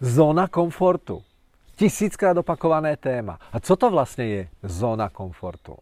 Zóna komfortu. Tisíckrát opakované téma. A co to vlastně je zóna komfortu?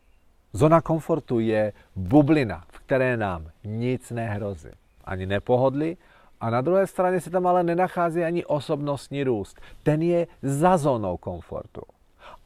Zóna komfortu je bublina, v které nám nic nehrozí. Ani nepohodlí, a na druhé straně se tam ale nenachází ani osobnostní růst. Ten je za zónou komfortu.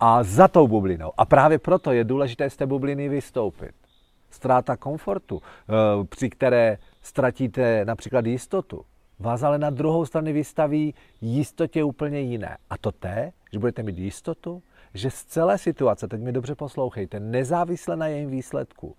A za tou bublinou. A právě proto je důležité z té bubliny vystoupit. Ztráta komfortu, eh, při které ztratíte například jistotu, vás ale na druhou stranu vystaví jistotě úplně jiné. A to té, že budete mít jistotu, že z celé situace, teď mi dobře poslouchejte, nezávisle na jejím výsledku,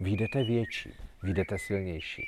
vyjdete větší, vyjdete silnější.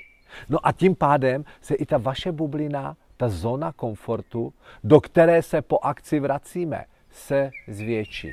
No a tím pádem se i ta vaše bublina, ta zóna komfortu, do které se po akci vracíme, se zvětší.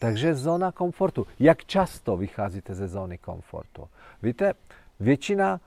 Takže zóna komfortu. Jak často vycházíte ze zóny komfortu? Víte, většina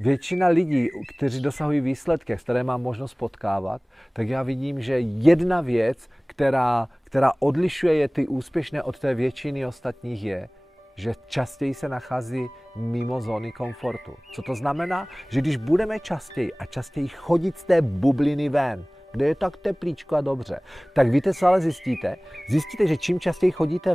většina lidí, kteří dosahují výsledky, které mám možnost potkávat, tak já vidím, že jedna věc, která, která odlišuje je ty úspěšné od té většiny ostatních je, že častěji se nachází mimo zóny komfortu. Co to znamená? Že když budeme častěji a častěji chodit z té bubliny ven, kde je tak teplíčko a dobře, tak víte, co ale zjistíte? Zjistíte, že čím častěji chodíte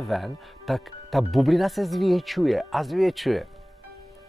ven, tak ta bublina se zvětšuje a zvětšuje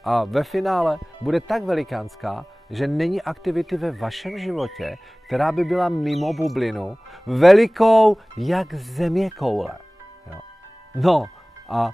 a ve finále bude tak velikánská, že není aktivity ve vašem životě, která by byla mimo bublinu, velikou jak země koule. Jo. No a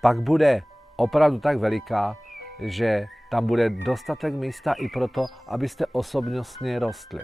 pak bude opravdu tak veliká, že tam bude dostatek místa i proto, abyste osobnostně rostli.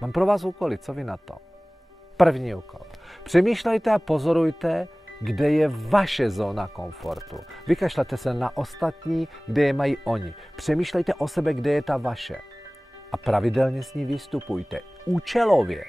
Mám pro vás úkoly, co vy na to? První úkol. Přemýšlejte a pozorujte, kde je vaše zóna komfortu. Vykašlete se na ostatní, kde je mají oni. Přemýšlejte o sebe, kde je ta vaše. A pravidelně s ní vystupujte. Účelově.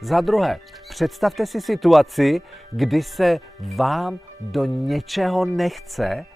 Za druhé, představte si situaci, kdy se vám do něčeho nechce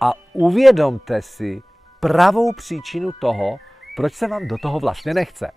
a uvědomte si pravou příčinu toho, proč se vám do toho vlastně nechce.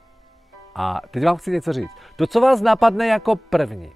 A teď vám chci něco říct. To, co vás napadne jako první,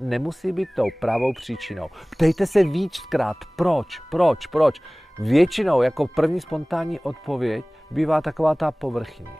nemusí být tou pravou příčinou. Ptejte se víckrát, proč, proč, proč. Většinou jako první spontánní odpověď bývá taková ta povrchní.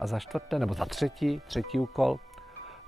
A za čtvrté, nebo za třetí, třetí úkol,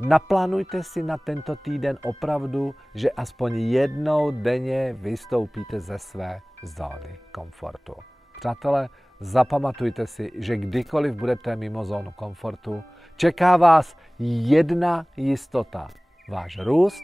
naplánujte si na tento týden opravdu, že aspoň jednou denně vystoupíte ze své zóny komfortu. Přátelé, zapamatujte si, že kdykoliv budete mimo zónu komfortu, čeká vás jedna jistota. Váš růst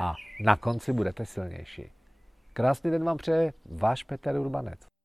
a na konci budete silnější. Krásný den vám přeje váš Petr Urbanec.